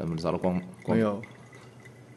能不能照到光光没？有，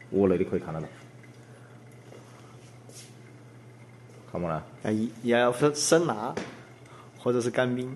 我那里可以看得到，看不啦？哎，也要分生拿，或者是干冰。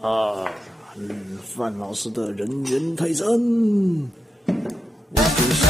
啊，嗯，范老师的人猿泰山，我不是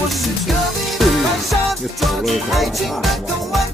我是隔壁的泰山，走进爱情的动漫